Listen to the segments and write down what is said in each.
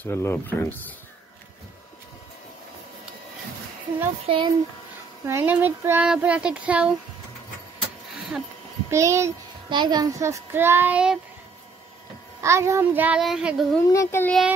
चलो friends hello friend my name is पुराना Pratik Sahu please like and subscribe आज हम जा रहे हैं घूमने के लिए।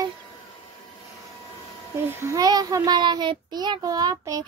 है, हमारा है पिया को पे।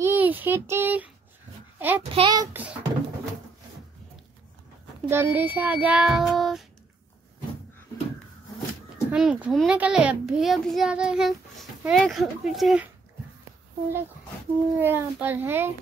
ई सिटी एफेक्स जल्दी से आ जाओ। हम घूमने के लिए अभी अभी जा रहे हैं। अरे पीछे हम लोग यहाँ पर है।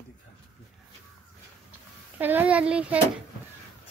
चलो जल्दी से।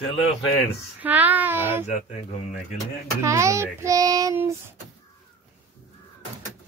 चलो फ्रेंड्स हाय आज जाते हैं घूमने के लिए हाय फ्रेंड्स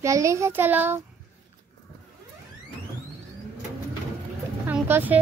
जल्दी से चलो। हमको से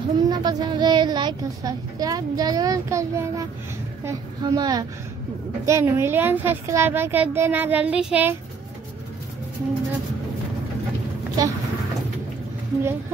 घूमना पसंद है लाइक और सब्सक्राइब ज़रूर कर देना। हमारा टेन मिलियन सब्सक्राइबर कर देना जल्दी से।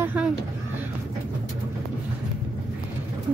हम।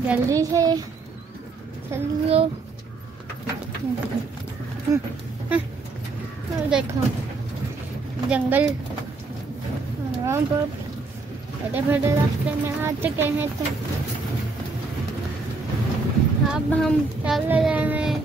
जल्दी से चलो। देखो। जंगल। बड़े रास्ते में आ चुके हैं तो अब हम चल रहे हैं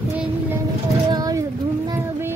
चीज़ लेने के लिए और घूमना भी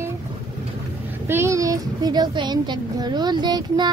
प्लीज़ इस वीडियो को एंड तक ज़रूर देखना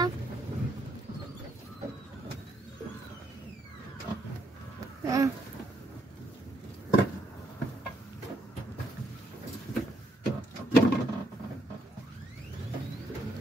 हाँ।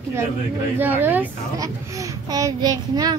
है? ज़रूर है देखना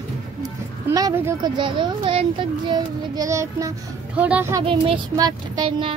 हमारे वीडियो को ज़रूर एंड तक ज़रूर देखना थोड़ा सा भी मिस मत करना।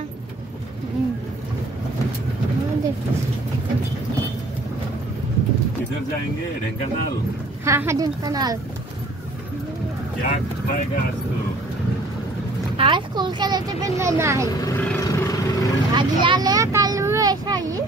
हम्म। हाँ। किधर जाएँगे? ढेंकानाल हाँ हाँ ढेंकानाल क्या खाएगा आज तो? आज स्कूल का रहते पे लेना है। आज जा ले कल भी ऐसा ही।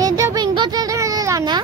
ये जो बिंगो चले में लाना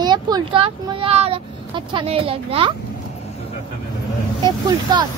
ये फुल टॉस मुझे और अच्छा नहीं लग रहा। अच्छा नहीं लग रहा है। एक फुल टॉस।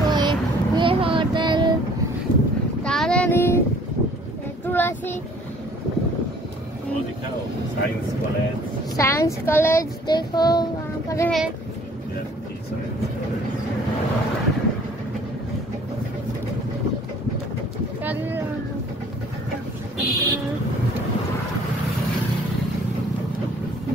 तो ये, ये होटल तारानी ये तुलसी। साइंस कॉलेज साइंस कॉलेज देखो वहाँ पर है विद्यार्थी साइंस कॉलेज चल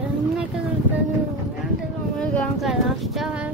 हमने हमारे गाँव का रास्ता है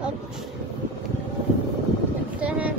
अब देखते हैं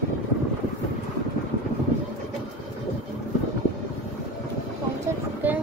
पहुँच चुके हैं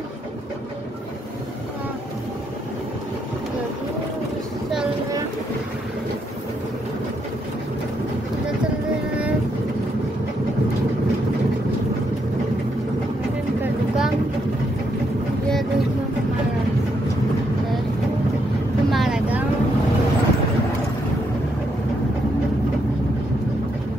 हाँ। चल रहे हैं चल रहे हैं इनका दुकान ये देखो हमारा हमारा गाँव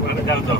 माने जाओ तो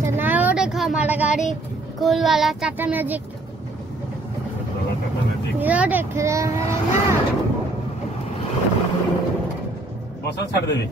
चला वो देखो हमारा गाड़ी कूल वाला टाटा मैजिक ये देख रहे हैं ना। बस छाड़ देबी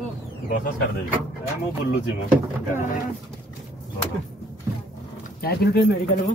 हाँ। बस छाड़ देबी मो बुल्लू जी मो। चाय पीने पे मेडिकल हो।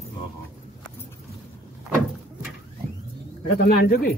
এটা তুমি আনছো কি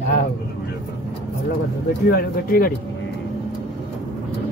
যাও ভালো কথা ব্যাটারি ব্যাটারি গাড়ি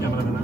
ক্যামেরা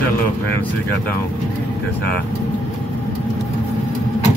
चलो फ्रेंड्स दिखाता हूँ कैसा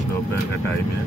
दोपहर का टाइम है।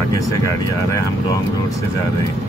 आगे से गाड़ी आ रहा है, हम रॉन्ग रोड से जा रहे हैं।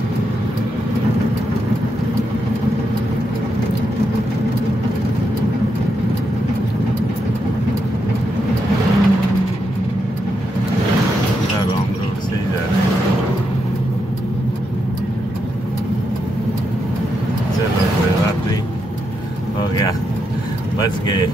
बच गए।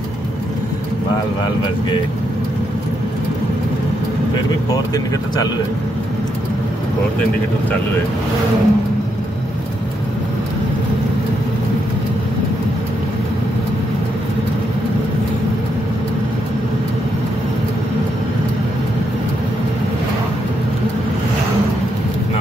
बाल बाल बच गए। फिर भी फोर्थ इंडिकेटर चालू है। फोर्थ इंडिकेटर चालू है।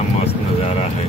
मस्त नज़ारा है।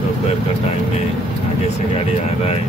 दोपहर का टाइम है। आगे से गाड़ी आ रहा है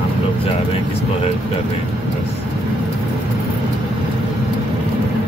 हम लोग जा रहे हैं किसको हेल्प कर रहे हैं बस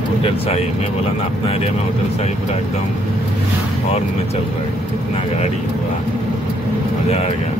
होटल साहिब मैं बोला ना अपना एरिया में होटल साहिब पूरा एकदम हॉर्न में चल रहा है कितना गाड़ी हुआ मज़ा आ गया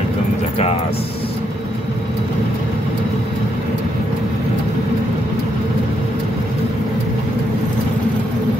एकदम झकास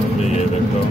अभी ये देखो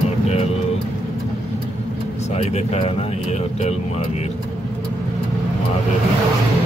होटल साई देखा है ना ये होटल महावीर। महावीर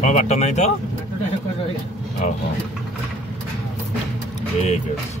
चलो କ'ଣ ବାଟ ନାହିଁ ତ ବାଟଟା ହେକର ରହିଲା ଓହୋ ଠିକ ଅଛି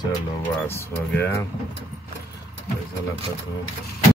चलो बस हो गया ऐसा लगता था